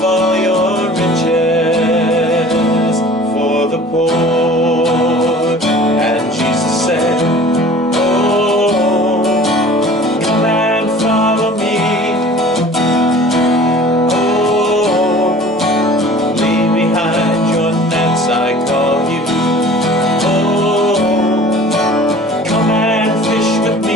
fall.